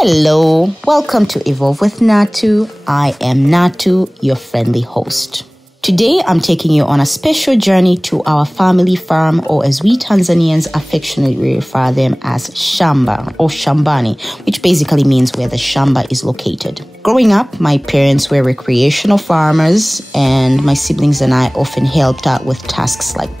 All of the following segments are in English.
Hello, welcome to Evolve with Natu. I am Natu, your friendly host. Today, I'm taking you on a special journey to our family farm, or as we Tanzanians affectionately refer them as Shamba or Shambani, which basically means where the Shamba is located. Growing up, my parents were recreational farmers, and my siblings and I often helped out with tasks like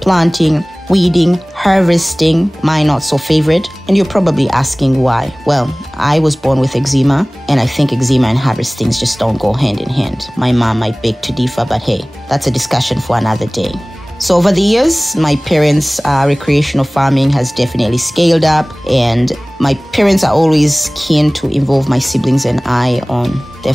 planting, weeding, harvesting, my not so favorite. And you're probably asking why. Well, I was born with eczema, and I think eczema and harvesting just don't go hand in hand. My mom might beg to differ, but hey, that's a discussion for another day. So over the years, my parents' uh, recreational farming has definitely scaled up, and my parents are always keen to involve my siblings and I on their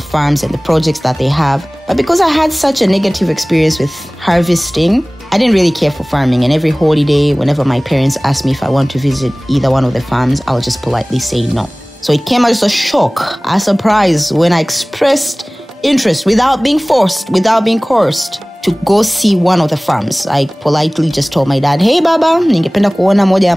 farms and the projects that they have. But because I had such a negative experience with harvesting, I didn't really care for farming, and every holiday, whenever my parents asked me if I want to visit either one of the farms, I'll just politely say no. So it came as a shock, a surprise, when I expressed interest without being forced, without being coerced to go see one of the farms. I politely just told my dad, hey baba, ningependa kuona moja ya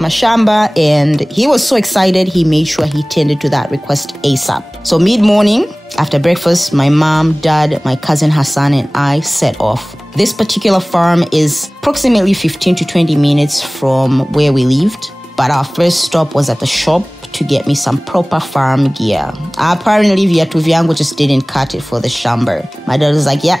mashamba. And he was so excited, he made sure he tended to that request ASAP. So mid morning, after breakfast, my mom, dad, my cousin Hassan, and I set off. This particular farm is approximately 15 to 20 minutes from where we lived, but our first stop was at the shop to get me some proper farm gear. Apparently, viatu vyangu just didn't cut it for the shamba. My dad was like, yeah,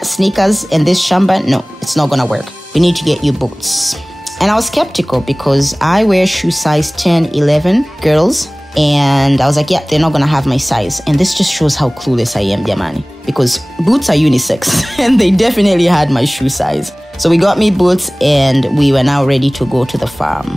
sneakers and this shamba, no, it's not gonna work. We need to get you boots. And I was skeptical because I wear shoe size 10, 11, girls, and I was like, yeah, they're not gonna have my size. And this just shows how clueless I am, Diamani. Because boots are unisex, and they definitely had my shoe size. So we got me boots, and we were now ready to go to the farm.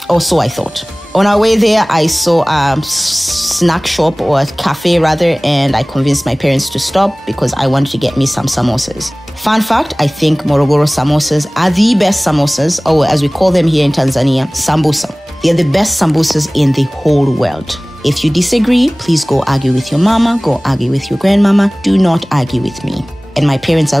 Or so I thought. On our way there, I saw a snack shop or a cafe rather, and I convinced my parents to stop because I wanted to get me some samosas. Fun fact I think Morogoro samosas are the best samosas, or as we call them here in Tanzania, sambusa. They're the best sambusas in the whole world. If you disagree, please go argue with your mama, go argue with your grandmama. Do not argue with me. And my parents are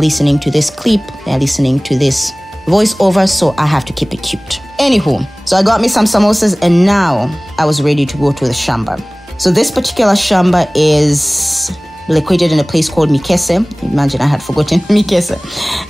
listening to this clip, they're listening to this voiceover, so I have to keep it cute. Anywho, so I got me some samosas and now I was ready to go to the shamba. So this particular shamba is located in a place called Mikese. Imagine I had forgotten Mikese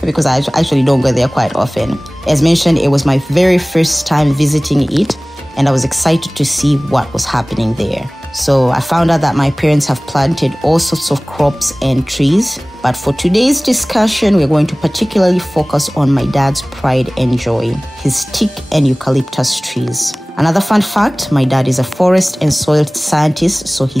because I actually don't go there quite often. As mentioned, it was my very first time visiting it and I was excited to see what was happening there. So I found out that my parents have planted all sorts of crops and trees. But for today's discussion, we're going to particularly focus on my dad's pride and joy, his teak and eucalyptus trees. Another fun fact my dad is a forest and soil scientist, so he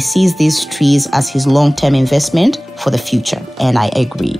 sees these trees as his long term investment for the future. And I agree,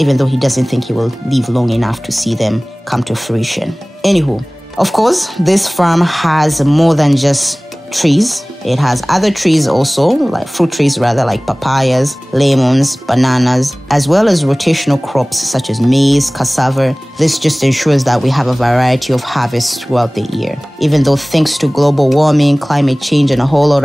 even though he doesn't think he will live long enough to see them come to fruition. Anywho, of course, this farm has more than just trees. It has other trees also, like fruit trees rather, like papayas, lemons, bananas, as well as rotational crops such as maize, cassava. This just ensures that we have a variety of harvests throughout the year. Even though thanks to global warming, climate change, and a whole lot of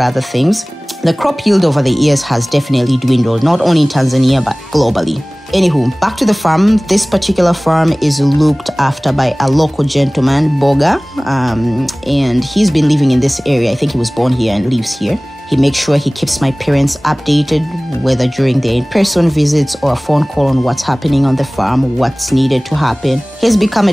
other things, the crop yield over the years has definitely dwindled, not only in Tanzania but globally. Anywho, back to the farm. This particular farm is looked after by a local gentleman, Boga, um, and he's been living in this area. I think he was born here and lives here. He makes sure he keeps my parents updated, whether during their in person visits or a phone call on what's happening on the farm, what's needed to happen. He's become a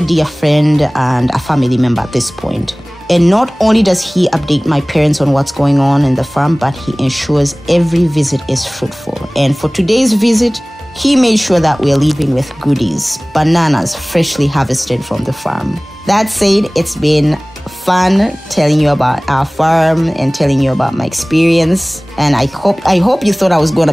dear friend and a family member at this point. And not only does he update my parents on what's going on in the farm, but he ensures every visit is fruitful. And for today's visit, he made sure that we're leaving with goodies, bananas freshly harvested from the farm. That said, it's been fun telling you about our farm and telling you about my experience. And I hope I hope you thought I was gonna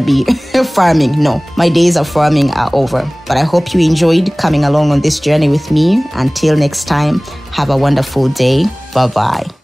be farming. No, my days of farming are over. But I hope you enjoyed coming along on this journey with me. Until next time, have a wonderful day. Bye bye.